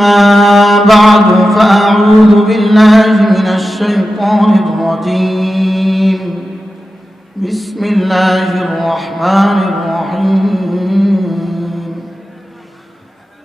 أما بعد فأعوذ بالله من الشيطان الرجيم. بسم الله الرحمن الرحيم.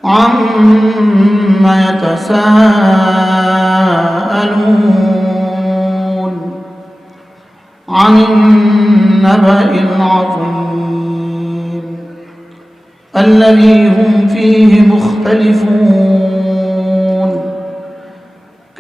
عما يتساءلون عن النبأ العظيم الذي هم فيه مختلفون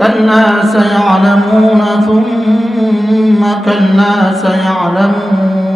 كلا سيعلمون ثم كلا سيعلمون.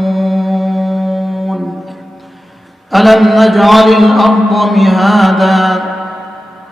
ألم نجعل الأرض مهادا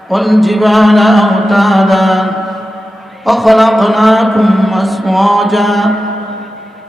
والجبال أوتادا وخلقناكم أسواجا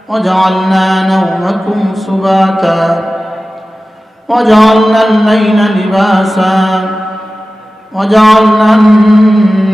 وجعلنا نومكم سباتا وجعلنا الليل لباسا وجعلنا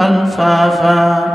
ألفافا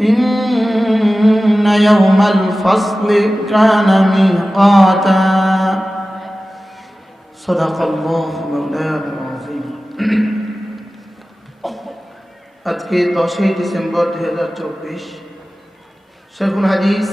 إن يوم الفصل كان ميقاتا صدق الله مولانا العظيم আজকে দশই ডিসেম্বর দুই হাজার চব্বিশ শেখুল হাদিস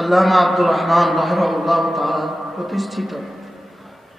আল্লামা আব্দুর রহমান রহমাউল্লাহ তাআলা প্রতিষ্ঠিত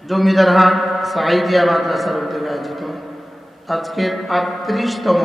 জমিদার হাট সাইদিয়া মাদ্রাসার উদ্যোগে আয়োজিত আজকের আটত্রিশতম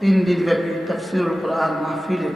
তিন দিনব্যাপী তফসিরুল কোরআন মাহফিলের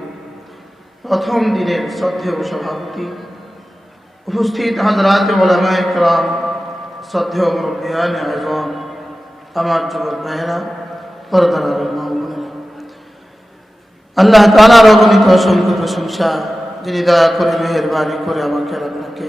প্রথম দিনের শ্রদ্ধেয় সভাপতি উপস্থিত হাজরাত ওলামা ইকরাম শ্রদ্ধেয় মুরব্বিয়ান আজম, আমার যুবক ভাইয়েরা পরদার আল্লাহ তালার অগণিত অসংখ্য প্রশংসা যিনি দয়া করে মেহরবানি করে আমাকে আপনাকে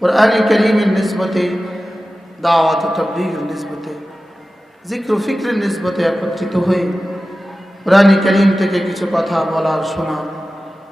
কোরআন করিমের নিসবতে, দাওয়াত তবলিগের নিসবতে জিক্র ফিক্রের নিসবতে একত্রিত হয়ে কোরআন করিম থেকে কিছু কথা বলার শোনার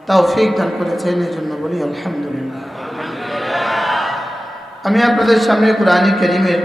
তাও ফিক দান করেছেন এই জন্য বলি আলহামদুলিল্লাহ। আমি আপনাদের সামনে কোরআন করিমের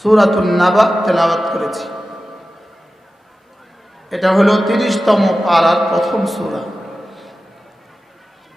সুরাতুল নাবা তেলাওয়াত করেছি। এটা হলো তিরিশতম পাড়ার প্রথম সুরা।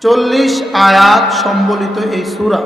চল্লিশ আয়াত সম্বলিত এই সুরা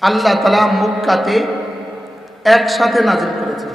আল্লাহ তালা মুক্কাতে একসাথে নাজিল করেছে।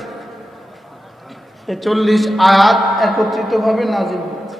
এই চল্লিশ আয়াত একত্রিতভাবে নাজিল হয়েছে।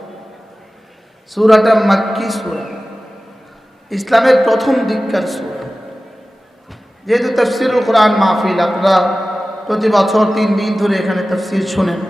সুরাটা মাক্কি সুরা। ইসলামের প্রথম দিককার সুরা। যেহেতু তফসিরুল কোরআন মাহফিল, আপনারা প্রতি বছর তিন দিন ধরে এখানে তফসির শোনেন।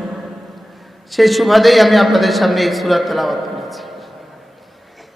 সেই সুবাদেই আমি আপনাদের সামনে এই সুরা তেলাওয়াত করেছি।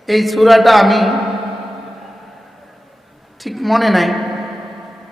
এই সুরাটা আমি ঠিক মনে নাই,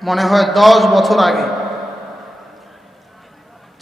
মনে হয় দশ বছর আগে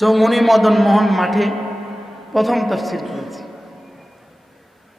চৌমনি মদন মোহন মাঠে প্রথম তফসিল করেছি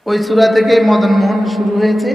ওই সুরা থেকেই মদন মোহন শুরু হয়েছে।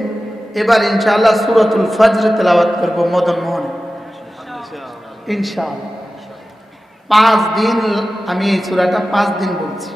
এবার ইনশাআল্লাহ সুরাতুল ফজর তেলাওয়াত করব মদন মোহন। ইনশাআল্লাহ। পাঁচ দিন আমি এই সুরাটা পাঁচ দিন বলছি।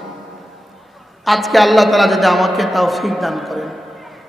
আজকে আল্লাহ তালা যদি আমাকে তাও ফিক দান করেন।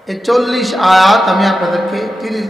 এই চল্লিশ আয়াত আমি আপনাদেরকে তিরিশ,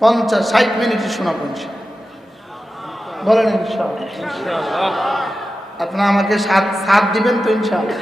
পঞ্চাশ, ষাট মিনিটে শোনাবো ইনশাআল্লাহ। বলেন ইনশাআল্লাহ। আপনারা আমাকে সাত সাত দিবেন তো ইনশাআল্লাহ।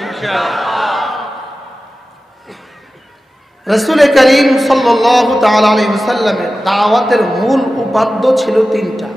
রসুল করিম সাল্লাহ তালামের দাওয়াতের মূল উপাদ্য ছিল তিনটা।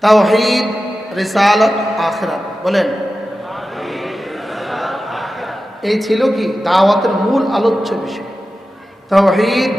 তাওহীদ রিসালত আখরাত। বলেন। এই ছিল কি? দাওয়াতের মূল আলোচ্য বিষয়। তাওহীদ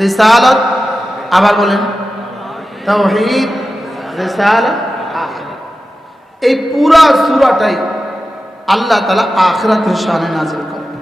রিসালত আবার বলেন। তাওহীদ এই পুরা সুরাটাই আল্লাহ তালা আখরাতের শানে নাজিল করেন।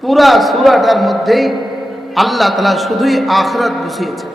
পুরা সুরাটার মধ্যেই আল্লাহ তালা শুধুই আখরাত বুঝিয়েছেন।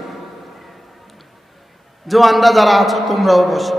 জোয়ানরা যারা আছো, তোমরাও বসো।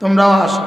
তোমরাও আসো।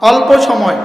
অল্প সময়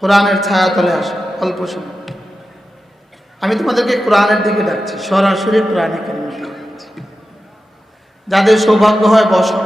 কোরআনের ছায়াতলে আসো, অল্প সময়। আমি তোমাদেরকে কোরআনের দিকে ডাকছি, সরাসরি কোরআনে ডাকছি যাদের সৌভাগ্য হয় বসো।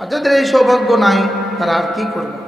আর যাদের এই সৌভাগ্য নাই, তারা আর কি করবে?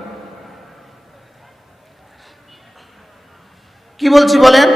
কি বলছি বলেন?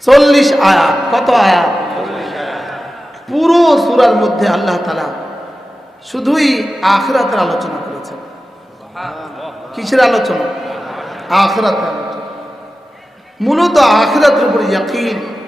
চল্লিশ আয়াত। কত আয়াত? পুরো সুরার মধ্যে আল্লাহ তালা শুধুই আখরাতের আলোচনা করেছেন। কিসের আলোচনা? আখরাতের আলোচনা। মূলত আখরাতের উপর ইয়াকিন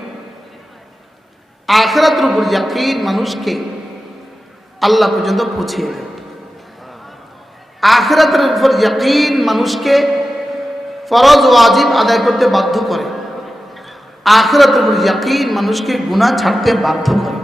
আখরাতের উপর ইয়াকিন মানুষকে আল্লাহ পর্যন্ত পৌঁছিয়ে দেয়। আখরাতের উপর ইয়াকিন মানুষকে ফরজ ওয়াজিব আদায় করতে বাধ্য করে। আখরাতের উপর ইয়াকিন মানুষকে গুনাহ ছাড়তে বাধ্য করে।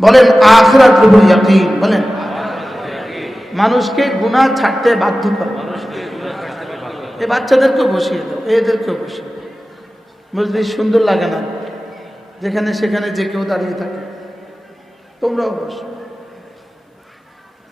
বলেন আখরাত রুবুল ইয়াকিন, বলেন। মানুষকে গুনাহ ছাড়তে বাধ্য করে। এই বাচ্চাদেরকেও বসিয়ে দাও, এদেরকেও বসিয়ে দাও। বুঝলি সুন্দর লাগে না। যেখানে সেখানে যে কেউ দাঁড়িয়ে থাকে। তোমরাও বসো।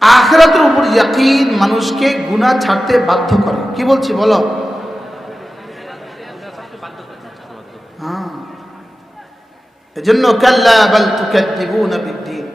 আখরাতের উপর ইয়াকিন মানুষকে গুনাহ ছাড়তে বাধ্য করে। কি বলছি বলো? হ্যাঁ। এজন্য কাল্লা বাল তুকাদ্দিবুনা বিদ্দিন।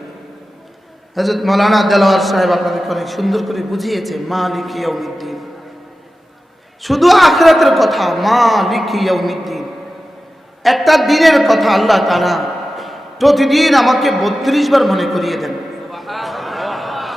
হযরত মাওলানা দেলাওয়ার সাহেব আপনাদেরকে অনেক সুন্দর করে বুঝিয়েছে, মালিক ইয়াউমিদ্দিন। শুধু আখিরাতের কথা, মালিক ইয়াউমিদ্দিন। একটা দিনের কথা আল্লাহ তারা প্রতিদিন আমাকে বত্রিশ বার মনে করিয়ে দেন।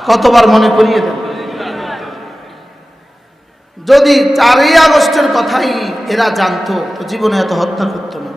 কতবার মনে করিয়ে দেন? যদি চারই আগস্টের কথাই এরা জানতো, তো জীবনে এত হত্যা করতো না।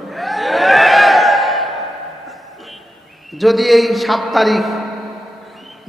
যদি এই সাত তারিখ,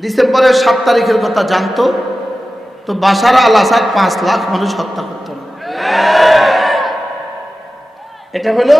ডিসেম্বরের সাত তারিখের কথা জানতো, তো বাসারা আল পাঁচ লাখ মানুষ হত্যা করত না। এটা হলো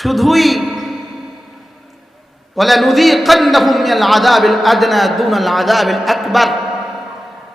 শুধুই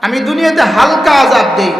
আমি দুনিয়াতে হালকা আজাব দেই,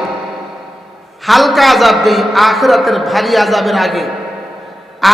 হালকা আজাব দেই, আখরাতের ভারী আজাবের আগে,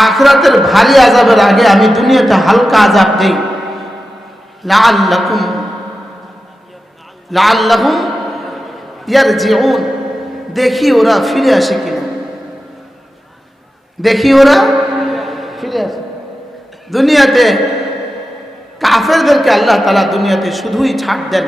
আখরাতের ভারী আজাবের আগে আমি দুনিয়াতে হালকা আজাব দেই। লাআল্লাহুম ইয়ারজিউন। দেখি ওরা ফিরে আসে কিনা। দেখি ওরা। ফিরে আসে। দুনিয়াতে কাফেরদেরকে আল্লাহ তালা দুনিয়াতে শুধুই ছাড় দেন।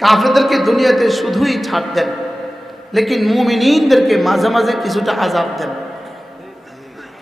কাফেরদেরকে দুনিয়াতে শুধুই ছাড় দেন। লেকিন মুমিনদেরকে মাঝে মাঝে কিছুটা আজাব দেন।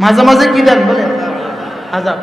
মাঝে মাঝে কি দেন বলে আজাব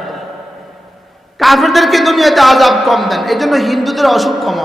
কাফেরদেরকে দুনিয়াতে আজাব কম দেন। এই জন্য হিন্দুদের অসুখ কম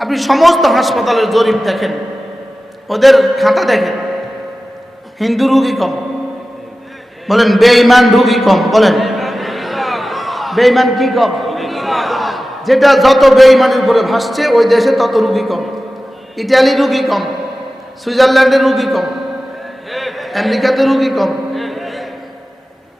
আপনি সমস্ত হাসপাতালের জরিপ দেখেন। ওদের খাতা দেখেন। হিন্দু রুগী কম। বলেন, বেঈমান রুগী কম, বলেন। বেঈমান কি কম? যেটা যত বেঈমানের উপরে ভাসছে, ওই দেশে তত রুগী কম। ইটালি রুগী কম, সুইজারল্যান্ডের রুগী কম, আমেরিকাতে রুগী কম,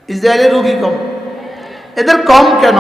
ইসরায়েলের রুগী কম। এদের কম কেন?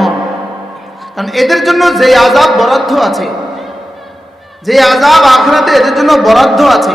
কারণ এদের জন্য যে আজাব বরাদ্দ আছে যে আজাব আখরাতে এদের জন্য বরাদ্দ আছে,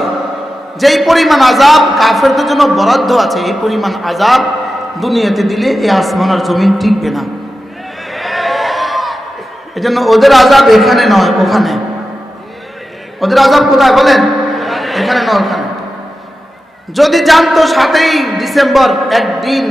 যেই পরিমাণ আজাব কাফেরদের জন্য বরাদ্দ আছে, এই পরিমাণ আজাব দুনিয়াতে দিলে এই আসমান আর জমিন টিকবে না। এজন্য ওদের আজাব এখানে নয়, ওখানে। ওদের আজাব কোথায় বলেন? এখানে নয়, ওখানে। যদি জানতো সাতই ডিসেম্বর একদিন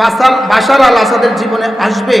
বাসার বাসার আল আসাদের জীবনে আসবে,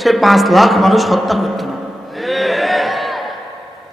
সে পাঁচ লাখ মানুষ হত্যা করতো না।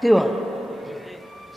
কি বল?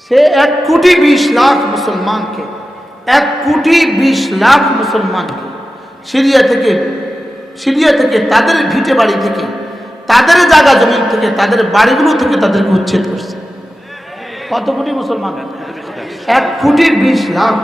সে এক কোটি বিশ লাখ মুসলমানকে, এক কোটি বিশ লাখ মুসলমানকে সিরিয়া থেকে সিরিয়া থেকে তাদের ভিটে বাড়ি থেকে, তাদের জায়গা জমিন থেকে, তাদের বাড়িগুলো থেকে তাদেরকে উচ্ছেদ করছে। কত কোটি মুসলমান? এক কোটি বিশ লাখ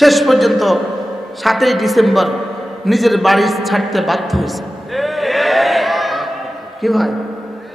শেষ পর্যন্ত সাতই ডিসেম্বর নিজের বাড়ি ছাড়তে বাধ্য হয়েছে। কি ভাই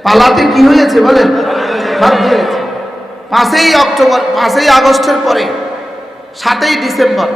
পালাতে কি হয়েছে বলেন? পাঁচই অক্টোবর, পাঁচই আগস্টের পরে, সাতই ডিসেম্বর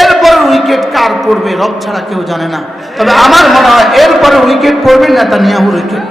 এরপর উইকেট কার পড়বে রব ছাড়া কেউ জানে না। তবে আমার মনে হয় এরপরে উইকেট পড়বে নেতানিয়াহুর উইকেট।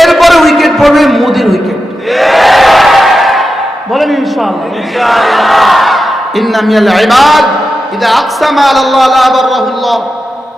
এরপরে উইকেট পড়বে মোদির উইকেট। বলেন ইনশাআল্লাহ।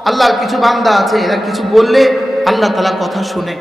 আল্লাহর কিছু বান্দা আছে, এরা কিছু বললে আল্লাহ তালা কথা শুনে